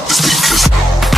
up the speakers.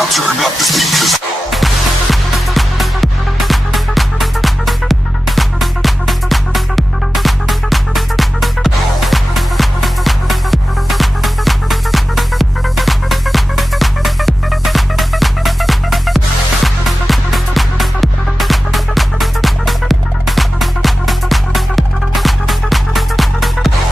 Down, turn up the speakers.